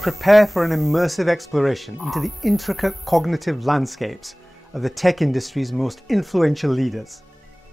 Prepare for an immersive exploration into the intricate cognitive landscapes of the tech industry's most influential leaders.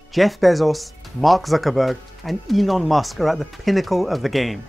Jeff Bezos, Mark Zuckerberg, and Elon Musk are at the pinnacle of the game.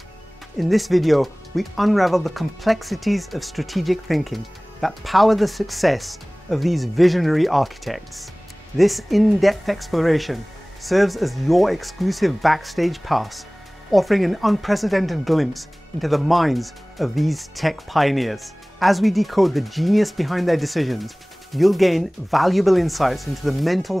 In this video, we unravel the complexities of strategic thinking that power the success of these visionary architects. This in-depth exploration serves as your exclusive backstage pass, offering an unprecedented glimpse into the minds of these tech pioneers. As we decode the genius behind their decisions, you'll gain valuable insights into the mental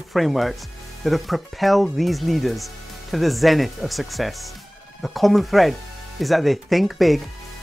frameworks that have propelled these leaders to the zenith of success. The common thread is that they think big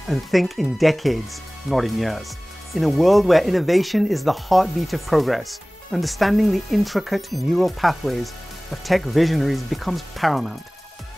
and think in decades, not in years. In a world where innovation is the heartbeat of progress, understanding the intricate neural pathways of tech visionaries becomes paramount,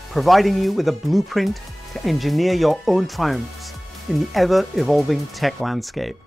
providing you with a blueprint to engineer your own triumphs in the ever-evolving tech landscape.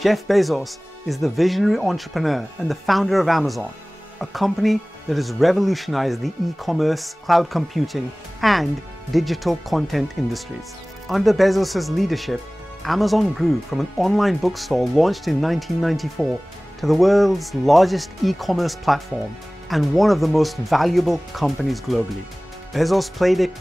Jeff Bezos is the visionary entrepreneur and the founder of Amazon, a company that has revolutionized the e-commerce, cloud computing, and digital content industries. Under Bezos' leadership, Amazon grew from an online bookstore launched in 1994 to the world's largest e-commerce platform and one of the most valuable companies globally. Bezos played a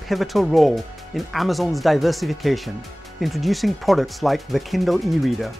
pivotal role in Amazon's diversification, introducing products like the Kindle e-reader,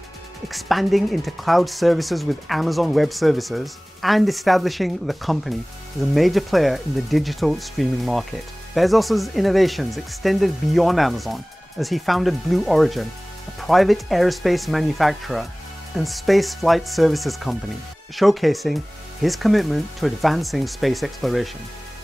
expanding into cloud services with Amazon Web Services, and establishing the company as a major player in the digital streaming market. Bezos' innovations extended beyond Amazon as he founded Blue Origin, a private aerospace manufacturer and space flight services company, showcasing his commitment to advancing space exploration.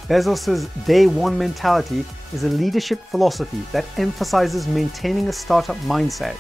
Bezos' day one mentality is a leadership philosophy that emphasizes maintaining a startup mindset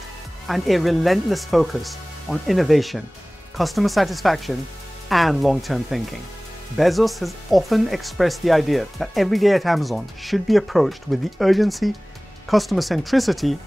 and a relentless focus on innovation, customer satisfaction, and long-term thinking. Bezos has often expressed the idea that every day at Amazon should be approached with the urgency, customer centricity,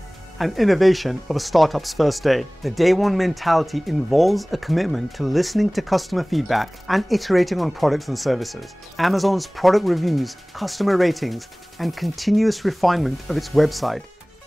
and innovation of a startup's first day. The day one mentality involves a commitment to listening to customer feedback and iterating on products and services. Amazon's product reviews, customer ratings, and continuous refinement of its website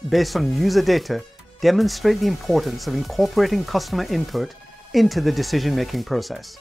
based on user data demonstrate the importance of incorporating customer input into the decision-making process.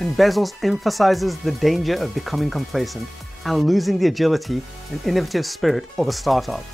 And Bezos emphasizes the danger of becoming complacent and losing the agility and innovative spirit of a startup.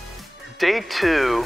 Day two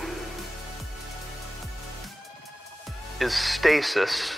is stasis,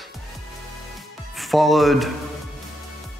followed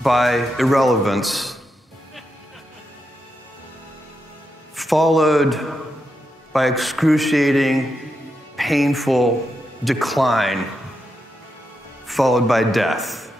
by irrelevance, followed by excruciating, painful decline, followed by death.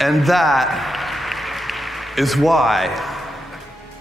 and that is why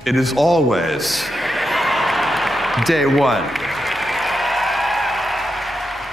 it is always day one.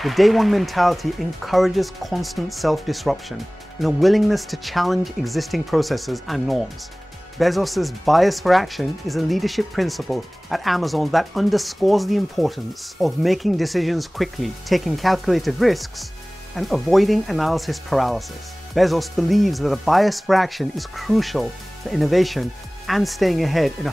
The day one mentality encourages constant self-disruption and a willingness to challenge existing processes and norms. Bezos' bias for action is a leadership principle at Amazon that underscores the importance of making decisions quickly, taking calculated risks, and avoiding analysis paralysis. Bezos believes that a bias for action is crucial for innovation and staying ahead in a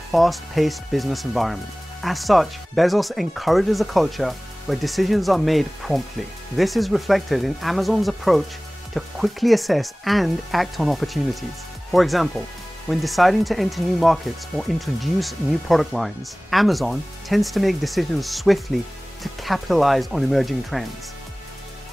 fast-paced business environment. As such, Bezos encourages a culture where decisions are made promptly. This is reflected in Amazon's approach to quickly assess and act on opportunities. For example, when deciding to enter new markets or introduce new product lines, Amazon tends to make decisions swiftly to capitalize on emerging trends.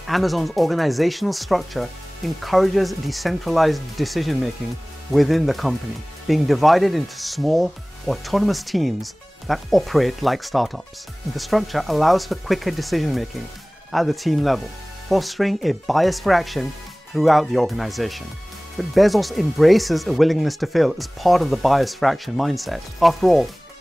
Amazon's organizational structure encourages decentralized decision making within the company, being divided into small, autonomous teams that operate like startups. The structure allows for quicker decision making at the team level, fostering a bias for action throughout the organization. But Bezos embraces a willingness to fail as part of the bias for action mindset. After all,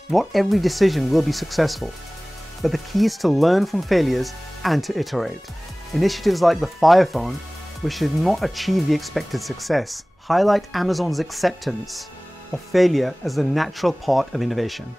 not every decision will be successful, but the key is to learn from failures and to iterate. Initiatives like the Fire Phone, which did not achieve the expected success, highlight Amazon's acceptance of failure as the natural part of innovation.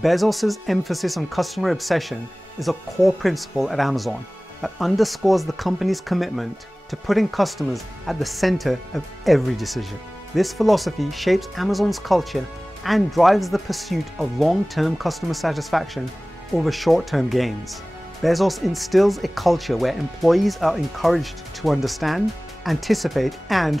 Bezos' emphasis on customer obsession is a core principle at Amazon that underscores the company's commitment to putting customers at the center of every decision. This philosophy shapes Amazon's culture and drives the pursuit of long-term customer satisfaction over short-term gains. Bezos instills a culture where employees are encouraged to understand, anticipate, and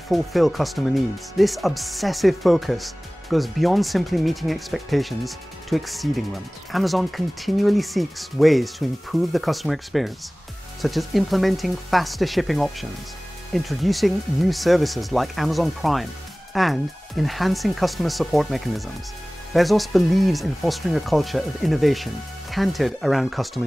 fulfill customer needs. This obsessive focus goes beyond simply meeting expectations to exceeding them. Amazon continually seeks ways to improve the customer experience, such as implementing faster shipping options, introducing new services like Amazon Prime, and enhancing customer support mechanisms. Bezos believes in fostering a culture of innovation cantered around customer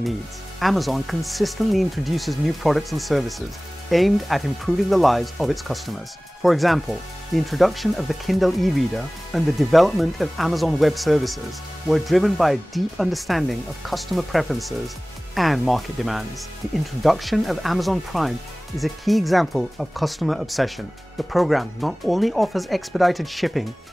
needs. Amazon consistently introduces new products and services aimed at improving the lives of its customers. For example, the introduction of the Kindle e-reader and the development of Amazon Web Services were driven by a deep understanding of customer preferences and market demands. The introduction of Amazon Prime is a key example of customer obsession. The program not only offers expedited shipping,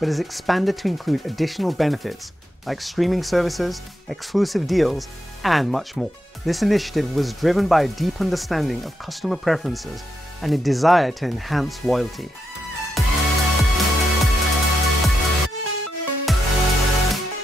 but is expanded to include additional benefits like streaming services, exclusive deals, and much more. This initiative was driven by a deep understanding of customer preferences and a desire to enhance loyalty.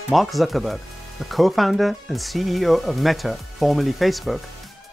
Mark Zuckerberg, the co-founder and CEO of Meta, formerly Facebook,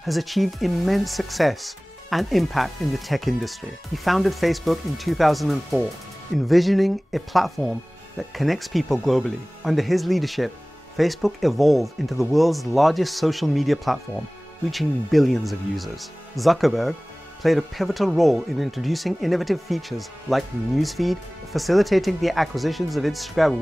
has achieved immense success and impact in the tech industry. He founded Facebook in 2004, envisioning a platform that connects people globally. Under his leadership, Facebook evolved into the world's largest social media platform, reaching billions of users. Zuckerberg played a pivotal role in introducing innovative features like the newsfeed, facilitating the acquisitions of Instagram and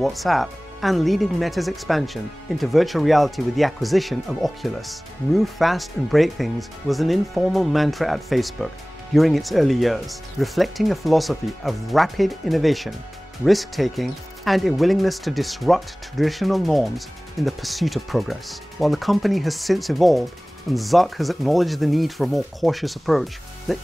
WhatsApp, and leading Meta's expansion into virtual reality with the acquisition of Oculus. Move fast and break things was an informal mantra at Facebook during its early years, reflecting a philosophy of rapid innovation, risk-taking, and a willingness to disrupt traditional norms in the pursuit of progress. While the company has since evolved and Zuck has acknowledged the need for a more cautious approach, the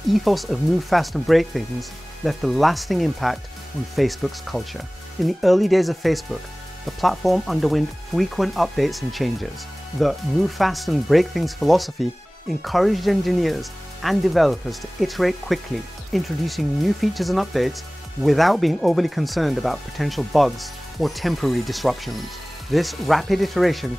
ethos of move fast and break things left a lasting impact on Facebook's culture. In the early days of Facebook, the platform underwent frequent updates and changes. The move fast and break things philosophy encouraged engineers and developers to iterate quickly, introducing new features and updates without being overly concerned about potential bugs or temporary disruptions. This rapid iteration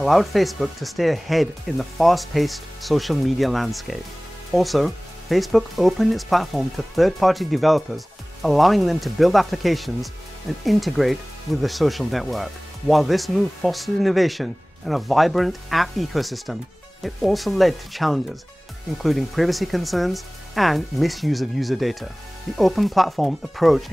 allowed Facebook to stay ahead in the fast-paced social media landscape. Also, Facebook opened its platform to third-party developers, allowing them to build applications and integrate with the social network. While this move fostered innovation and a vibrant app ecosystem, it also led to challenges, including privacy concerns and misuse of user data. The open platform approach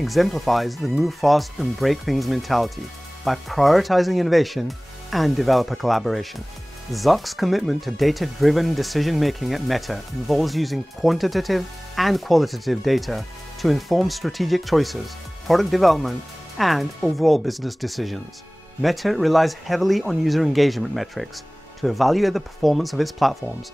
exemplifies the move fast and break things mentality by prioritizing innovation and developer collaboration. Zuck's commitment to data-driven decision-making at Meta involves using quantitative and qualitative data to inform strategic choices, product development, and overall business decisions. Meta relies heavily on user engagement metrics to evaluate the performance of its platforms,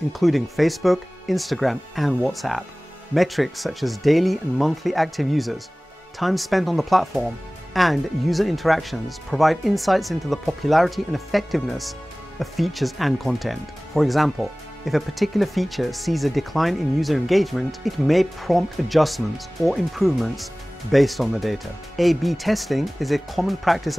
including Facebook, Instagram, and WhatsApp. Metrics such as daily and monthly active users, time spent on the platform, and user interactions provide insights into the popularity and effectiveness of features and content. For example, if a particular feature sees a decline in user engagement, it may prompt adjustments or improvements based on the data. A-B testing is a common practice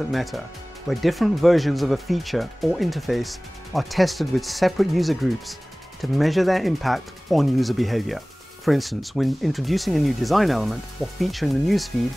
at Meta, where different versions of a feature or interface are tested with separate user groups to measure their impact on user behavior. For instance, when introducing a new design element or feature in the newsfeed,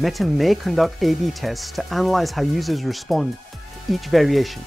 Meta may conduct A-B tests to analyze how users respond to each variation,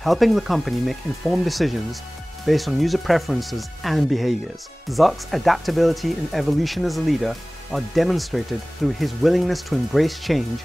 helping the company make informed decisions based on user preferences and behaviors. Zuck's adaptability and evolution as a leader are demonstrated through his willingness to embrace change,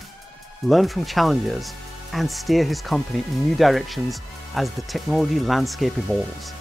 learn from challenges, and steer his company in new directions as the technology landscape evolves.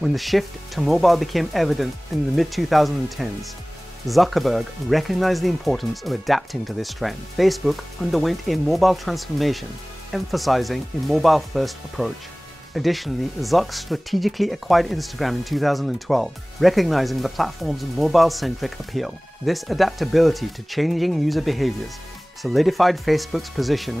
When the shift to mobile became evident in the mid-2010s, Zuckerberg recognized the importance of adapting to this trend. Facebook underwent a mobile transformation, emphasizing a mobile-first approach. Additionally, Zuck strategically acquired Instagram in 2012, recognizing the platform's mobile-centric appeal. This adaptability to changing user behaviors solidified Facebook's position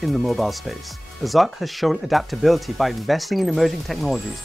in the mobile space. Zuck has shown adaptability by investing in emerging technologies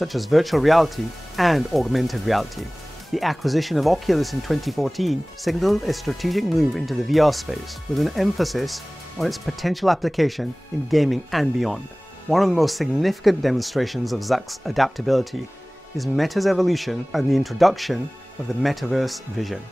such as virtual reality and augmented reality. The acquisition of Oculus in 2014 signaled a strategic move into the VR space with an emphasis on its potential application in gaming and beyond. One of the most significant demonstrations of Zuck's adaptability is Meta's evolution and the introduction of the metaverse vision.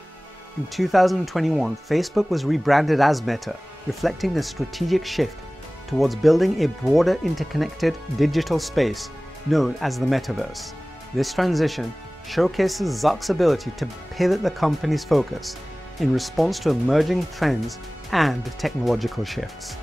In 2021, Facebook was rebranded as Meta, reflecting a strategic shift towards building a broader interconnected digital space known as the metaverse. This transition showcases Zuck's ability to pivot the company's focus in response to emerging trends and technological shifts.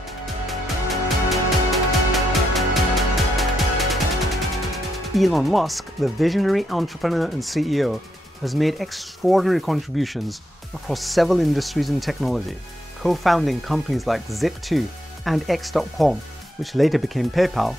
Elon Musk, the visionary entrepreneur and CEO, has made extraordinary contributions across several industries and technology, co-founding companies like Zip2 and X.com, which later became PayPal.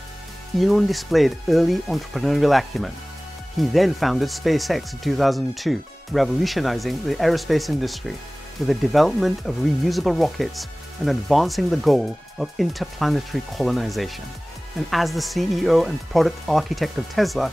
Elon displayed early entrepreneurial acumen. He then founded SpaceX in 2002, revolutionizing the aerospace industry with the development of reusable rockets and advancing the goal of interplanetary colonization. And as the CEO and product architect of Tesla,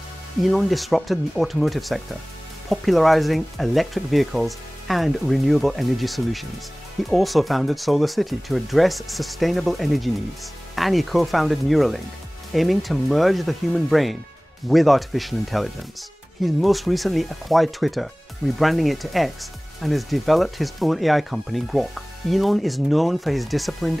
Elon disrupted the automotive sector, popularizing electric vehicles and renewable energy solutions. He also founded SolarCity to address sustainable energy needs. And he co-founded Neuralink, aiming to merge the human brain with artificial intelligence. He's most recently acquired Twitter, rebranding it to X, and has developed his own AI company, Grok. Elon is known for his disciplined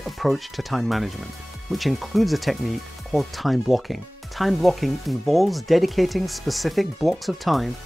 approach to time management, which includes a technique called time blocking. Time blocking involves dedicating specific blocks of time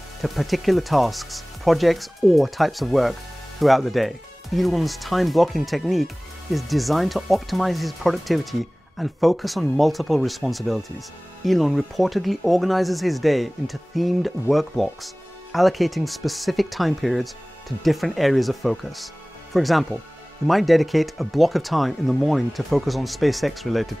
to particular tasks, projects, or types of work throughout the day. Elon's time blocking technique is designed to optimize his productivity and focus on multiple responsibilities. Elon reportedly organizes his day into themed work blocks, allocating specific time periods to different areas of focus. For example, you might dedicate a block of time in the morning to focus on SpaceX related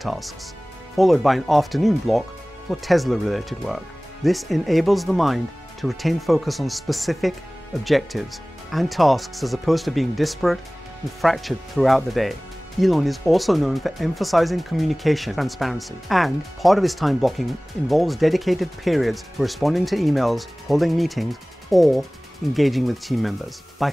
tasks, followed by an afternoon block for Tesla related work. This enables the mind to retain focus on specific objectives and tasks as opposed to being disparate and fractured throughout the day. Elon is also known for emphasizing communication transparency, and part of his time blocking involves dedicated periods for responding to emails, holding meetings, or engaging with team members. By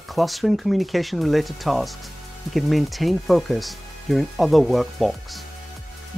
clustering communication related tasks, he can maintain focus during other work blocks.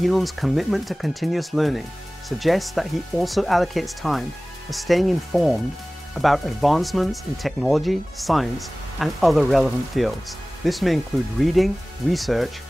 Elon's commitment to continuous learning suggests that he also allocates time for staying informed about advancements in technology, science, and other relevant fields. This may include reading, research,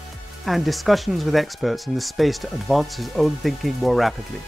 and discussions with experts in the space to advance his own thinking more rapidly.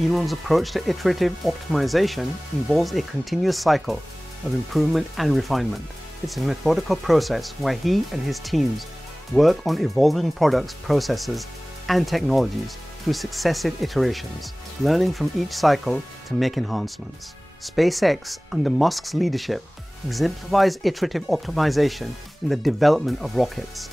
Elon's approach to iterative optimization involves a continuous cycle of improvement and refinement. It's a methodical process where he and his teams work on evolving products, processes, and technologies through successive iterations, learning from each cycle to make enhancements. SpaceX, under Musk's leadership, exemplifies iterative optimization in the development of rockets.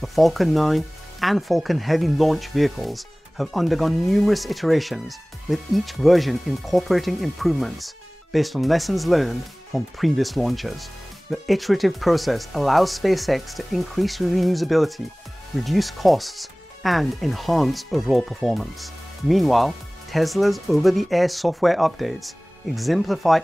The Falcon 9 and Falcon Heavy launch vehicles have undergone numerous iterations, with each version incorporating improvements based on lessons learned from previous launches. The iterative process allows SpaceX to increase reusability, reduce costs, and enhance overall performance. Meanwhile, Tesla's over-the-air software updates exemplify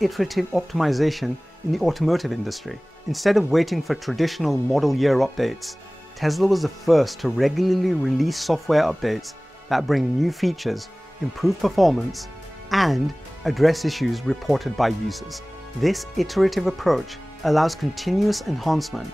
iterative optimization in the automotive industry. Instead of waiting for traditional model year updates, Tesla was the first to regularly release software updates that bring new features, improve performance, and address issues reported by users. This iterative approach allows continuous enhancement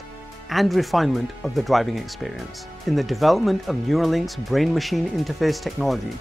and refinement of the driving experience. In the development of Neuralink's brain-machine interface technology,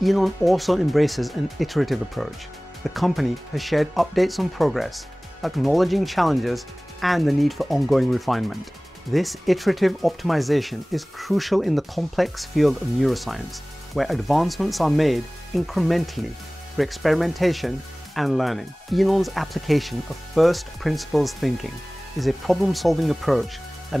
Elon also embraces an iterative approach. The company has shared updates on progress, acknowledging challenges and the need for ongoing refinement. This iterative optimization is crucial in the complex field of neuroscience, where advancements are made incrementally through experimentation and learning. Elon's application of first principles thinking is a problem-solving approach that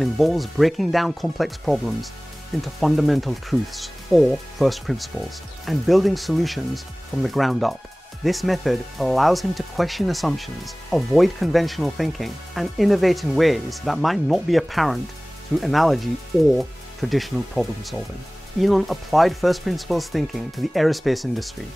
involves breaking down complex problems into fundamental truths, or first principles, and building solutions from the ground up. This method allows him to question assumptions, avoid conventional thinking, and innovate in ways that might not be apparent through analogy or traditional problem solving. Elon applied first principles thinking to the aerospace industry,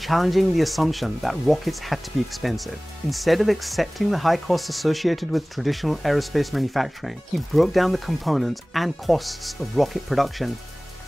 challenging the assumption that rockets had to be expensive. Instead of accepting the high costs associated with traditional aerospace manufacturing, he broke down the components and costs of rocket production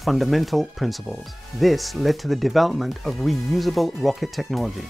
fundamental principles. This led to the development of reusable rocket technology,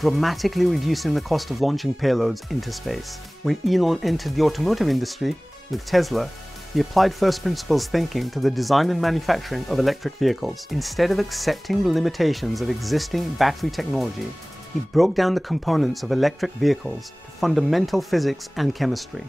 dramatically reducing the cost of launching payloads into space. When Elon entered the automotive industry with Tesla, he applied first principles thinking to the design and manufacturing of electric vehicles. Instead of accepting the limitations of existing battery technology, he broke down the components of electric vehicles to fundamental physics and chemistry.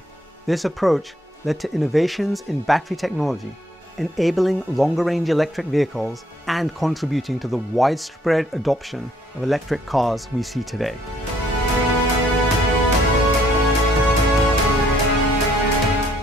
This approach led to innovations in battery technology, enabling longer range electric vehicles and contributing to the widespread adoption of electric cars we see today.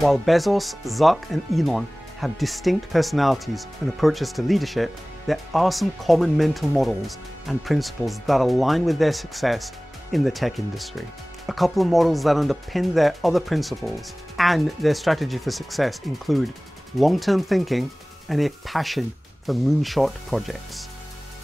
While Bezos, Zuck, and Elon have distinct personalities and approaches to leadership, there are some common mental models and principles that align with their success in the tech industry. A couple of models that underpin their other principles and their strategy for success include long-term thinking and a passion for moonshot projects.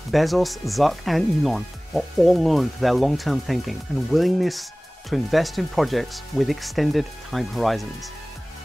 Bezos, Zuck, and Elon are all known for their long-term thinking and willingness to invest in projects with extended time horizons.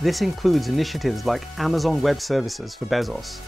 This includes initiatives like Amazon Web Services for Bezos,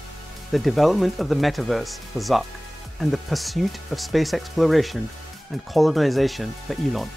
the development of the metaverse for Zuck, and the pursuit of space exploration and colonization for Elon.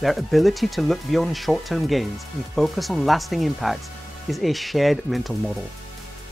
Their ability to look beyond short-term gains and focus on lasting impacts is a shared mental model.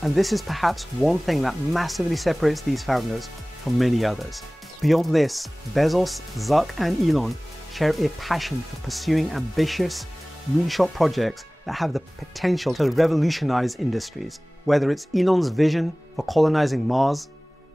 And this is perhaps one thing that massively separates these founders from many others. Beyond this, Bezos, Zuck, and Elon share a passion for pursuing ambitious moonshot projects that have the potential to revolutionize industries. Whether it's Elon's vision for colonizing Mars,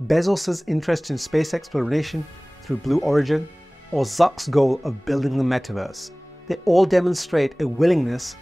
Bezos' interest in space exploration through Blue Origin, or Zuck's goal of building the metaverse, they all demonstrate a willingness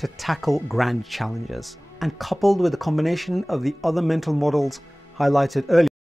to tackle grand challenges. And coupled with a combination of the other mental models highlighted earlier,